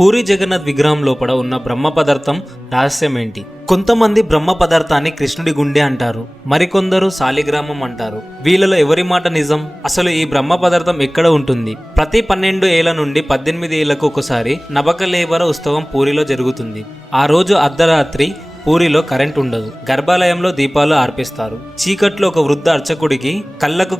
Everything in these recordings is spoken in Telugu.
పూరి జగన్నాథ్ విగ్రహం లోపల ఉన్న బ్రహ్మ పదార్థం రహస్యం ఏంటి? కొంతమంది బ్రహ్మ పదార్థాన్ని కృష్ణుడి గుండె అంటారు. మరికొందరు శాలిగ్రామం అంటారు. వీళ్ళలో ఎవరి మాట నిజం? అసలు ఈ బ్రహ్మ పదార్థం ఎక్కడ ఉంటుంది? ప్రతి పన్నెండు ఏళ్ళ నుండి పద్దెనిమిది ఏళ్ళకు ఒకసారి నబకలేబర ఉత్సవం పూరిలో జరుగుతుంది. ఆ రోజు అర్ధరాత్రి పూరిలో కరెంట్ ఉండదు. గర్భాలయంలో దీపాలు ఆర్పిస్తారు. చీకట్లో ఒక వృద్ధ అర్చకుడికి కళ్ళకు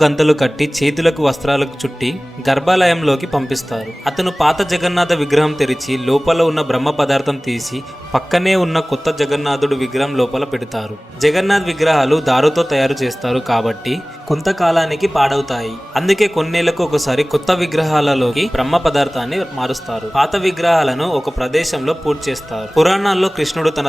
గంతలు కట్టి చేతులకు వస్త్రాలకు చుట్టి గర్భాలయంలోకి పంపిస్తారు. అతను పాత జగన్నాథ విగ్రహం తెరిచి లోపల ఉన్న బ్రహ్మ పదార్థం తీసి పక్కనే ఉన్న కొత్త జగన్నాథుడు విగ్రహం లోపల పెడతారు. జగన్నాథ్ విగ్రహాలు దారుతో తయారు చేస్తారు కాబట్టి కొంతకాలానికి పాడవుతాయి. అందుకే కొన్నేళ్ళకు ఒకసారి కొత్త విగ్రహాలలోకి బ్రహ్మ పదార్థాన్ని మారుస్తారు. పాత విగ్రహాలను ఒక ప్రదేశంలో పూర్తి చేస్తారు. పురాణాల్లో కృష్ణుడు తన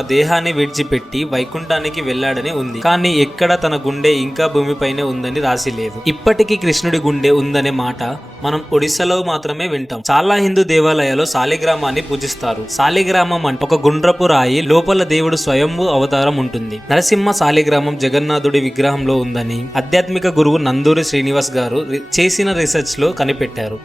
దేహాన్ని విడిచిపెట్టి వైకుంఠానికి వెళ్ళాడని ఉంది. కానీ ఎక్కడ తన గుండె ఇంకా భూమిపైనే ఉందని రాసి లేదు. ఇప్పటికీ కృష్ణుడి గుండె ఉందనే మాట మనం ఒడిశాలో మాత్రమే వింటాం. చాలా హిందూ దేవాలయాల్లో సాలిగ్రామాన్ని పూజిస్తారు. శాలిగ్రామం అంటే ఒక గుండ్రపు రాయి లోపల దేవుడు స్వయంభు అవతారం ఉంటుంది. నరసింహ సాలిగ్రామం జగన్నాథుడి విగ్రహంలో ఉందని ఆధ్యాత్మిక గురువు నందూరి శ్రీనివాస్ గారు చేసిన రీసెర్చ్లో కనిపెట్టారు.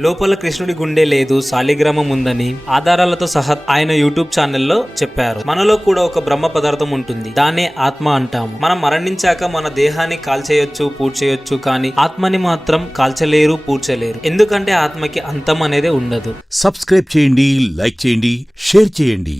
లోపల కృష్ణుడి గుండె లేదు శాలిగ్రామం ఉందని ఆధారాలతో సహా ఆయన యూట్యూబ్ ఛానల్లో చెప్పారు. మనలో కూడా ఒక బ్రహ్మ పదార్థం ఉంటుంది. దాన్నే ఆత్మ అంటాము. మనం మరణించాక మన దేహాన్ని కాల్చేయొచ్చు పూడ్చేయొచ్చు కానీ ఆత్మని మాత్రం కాల్చలేరు పూడ్చలేరు. ఎందుకంటే ఆత్మకి అంతం అనేది ఉండదు. సబ్స్క్రైబ్ చేయండి లైక్ చేయండి షేర్ చేయండి.